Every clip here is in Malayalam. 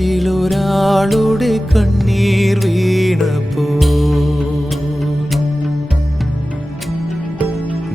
നെഞ്ചിലൊരാളുടെ കണ്ണീർ വീണപ്പോ.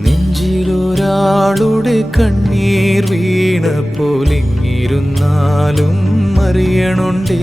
നെഞ്ചിലൊരാളുടെ കണ്ണീർ വീണപ്പോൾ ഇങ്ങിരുന്നാലും അറിയണുണ്ടേ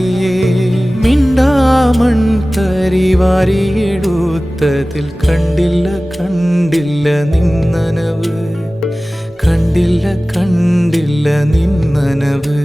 മിണ്ടാമൺ തരിവാരിയെടുത്തതിൽ കണ്ടില്ല കണ്ടില്ല നിന്നനവ്. കണ്ടില്ല കണ്ടില്ല നിന്നനവ്.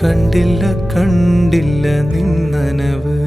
കണ്ടില്ല കണ്ടില്ല നിന്നനവ്.